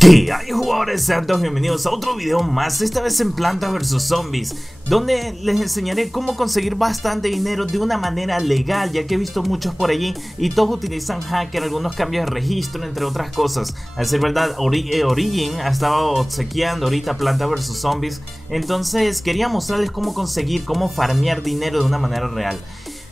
¿Qué hay jugadores? Sean todos bienvenidos a otro video más, esta vez en Plantas vs Zombies Donde les enseñaré cómo conseguir bastante dinero de una manera legal Ya que he visto muchos por allí y todos utilizan hacker, algunos cambios de registro entre otras cosas. Al ser verdad, eh, Origin ha estado obsequiando ahorita Plantas vs Zombies Entonces quería mostrarles cómo conseguir, cómo farmear dinero de una manera real.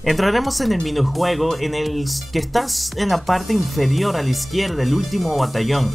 Entraremos en el minijuego en el que estás en la parte inferior a la izquierda, el último batallón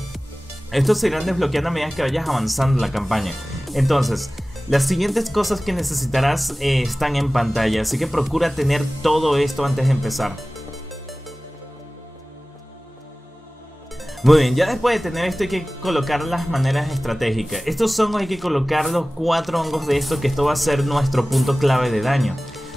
estos se irán desbloqueando a medida que vayas avanzando la campaña. Entonces, las siguientes cosas que necesitarás eh, están en pantalla, así que procura tener todo esto antes de empezar. Muy bien, ya después de tener esto hay que colocar las maneras estratégicas. Estos hongos hay que colocar los cuatro hongos de esto, que esto va a ser nuestro punto clave de daño.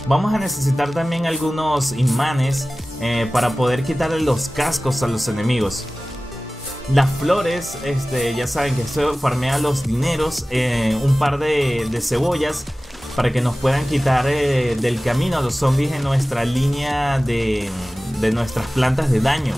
Vamos a necesitar también algunos imanes eh, para poder quitarle los cascos a los enemigos. Las flores, este, ya saben que esto farmea los dineros, eh, un par de, cebollas para que nos puedan quitar eh, del camino a los zombies en nuestra línea de, de nuestras plantas de daño.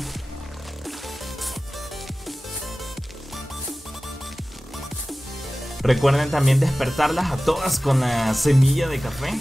Recuerden también despertarlas a todas con la semilla de café.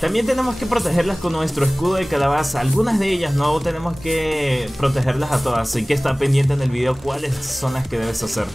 También tenemos que protegerlas con nuestro escudo de calabaza. Algunas de ellas no tenemos que protegerlas a todas. Así que está pendiente en el video cuáles son las que debes hacer.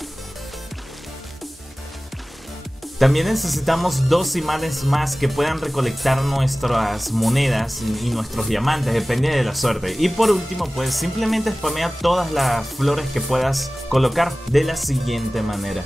También necesitamos dos imanes más que puedan recolectar nuestras monedas y nuestros diamantes, depende de la suerte. Y por último, pues simplemente spamea todas las flores que puedas colocar de la siguiente manera.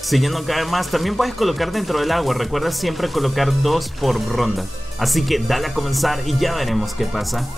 Si ya no cae más, también puedes colocar dentro del agua. Recuerda siempre colocar dos por ronda. Así que dale a comenzar y ya veremos qué pasa.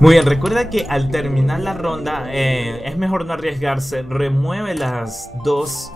Muy bien, recuerda que al terminar la ronda eh, es mejor no arriesgarse. Remueve las dos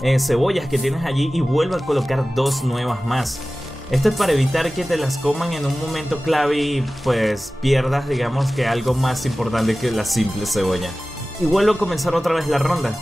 eh, cebollas que tienes allí y vuelve a colocar dos nuevas más. Esto es para evitar que te las coman en un momento clave y pues pierdas digamos que algo más importante que la simple cebolla. Y vuelvo a comenzar otra vez la ronda.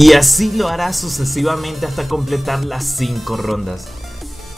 Y así lo harás sucesivamente hasta completar las 5 rondas.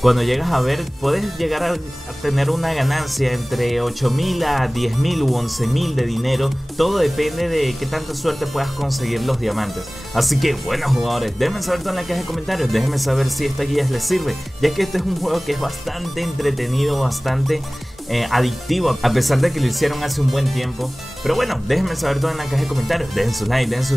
Cuando llegas a ver, puedes llegar a, tener una ganancia entre 8000 a 10000 u 11000 de dinero. Todo depende de qué tanta suerte puedas conseguir los diamantes. Así que, buenos jugadores, déjenme saber todo en la caja de comentarios. Déjenme saber si esta guía les sirve, ya que este es un juego que es bastante entretenido, bastante eh, adictivo, a pesar de que lo hicieron hace un buen tiempo. Pero bueno, déjenme saber todo en la caja de comentarios, den su like, den su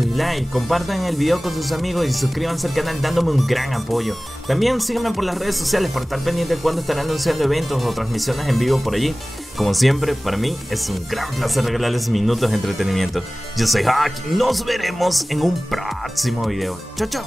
dislike, compartan el video con sus amigos y suscríbanse al canal dándome un gran apoyo. También síganme por las redes sociales para estar pendiente de cuando estarán anunciando eventos o transmisiones en vivo por allí. Como siempre, para mí es un gran placer regalarles minutos de entretenimiento. Yo soy Hack, nos veremos en un próximo video. Chao, chao.